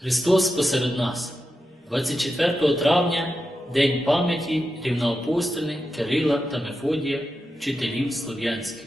Христос посеред нас, 24 травня, День пам'яті рівноапостольних Кирила та Мефодія, вчителів слов'янських.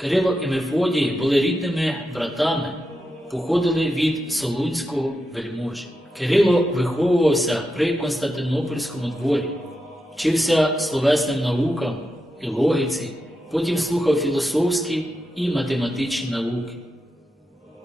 Кирило і Мефодій були рідними братами, походили від Солунського вельможі. Кирило виховувався при Константинопольському дворі, вчився словесним наукам і логіці, потім слухав філософські і математичні науки.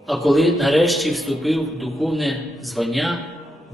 А коли нарешті вступив в духовне звання,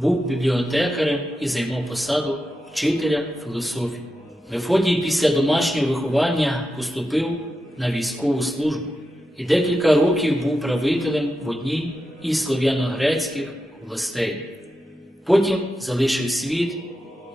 був бібліотекарем і займав посаду вчителя філософії. Мефодій після домашнього виховання поступив на військову службу і декілька років був правителем в одній із слов'яно-грецьких областей. Потім залишив світ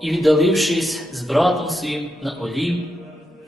і, віддалившись з братом своїм на Олім,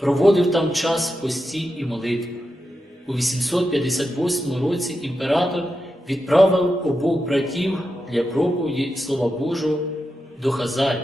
проводив там час в пості і молитві. У 858 році імператор відправив обох братів для проповіді Слова Божого до Хазарі.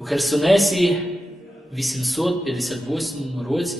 У Херсонесі в 858 році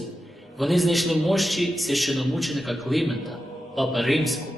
вони знайшли мощі священомученика Климента, папа Римського,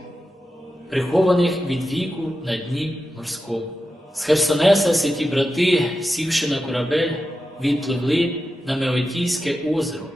прихованих від віку на дні морському. З Херсонеса святі брати, сівши на корабель, відпливли на Меотійське озеро,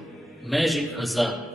межі Хазар,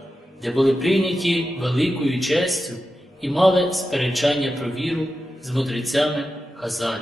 де були прийняті великою честю і мали сперечання про віру з мудрецями Хазарі.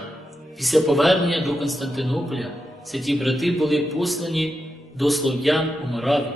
Після повернення до Константинополя святі брати були послані до слов'ян у Моравію,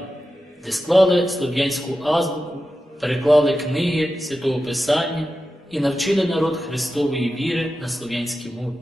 де склали слов'янську азбуку, переклали книги святого Писання і навчили народ Христової віри на слов'янській мові,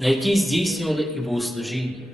на якій здійснювали і богослужіння,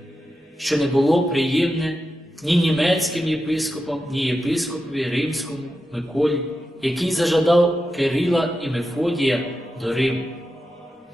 що не було приємне ні німецьким єпископам, ні єпископові Римському Миколі, який зажадав Кирила і Мефодія до Риму.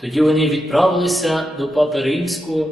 Тоді вони відправилися до Папи Римського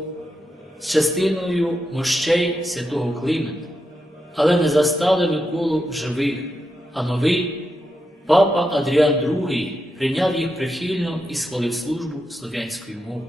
з частиною мощей святого Климента, але не застали Миколу живих, а новий папа Адріан II прийняв їх прихильно і схвалив службу слов'янської мови.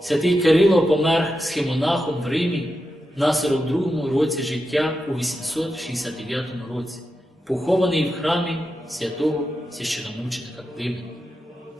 Святий Кирило помер схемонахом в Римі на 42-му році життя у 869 році, похований в храмі святого священомученика Климента.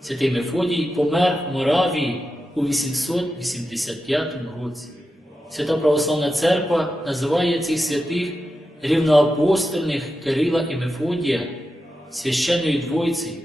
Святий Мефодій помер в Моравії у 885 році. Свята Православна Церква називає цих святих рівноапостольних Кирила і Мефодія священною двойцею,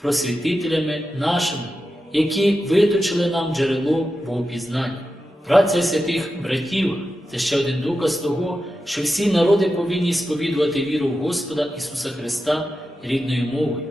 просвітителями нашими, які виточили нам джерело богопізнання. Праця святих братів це ще один доказ того, що всі народи повинні сповідувати віру в Господа Ісуса Христа рідною мовою,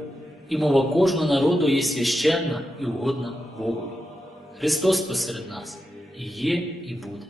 і мова кожного народу є священна і угодна Богу. Христос посеред нас і є, і буде.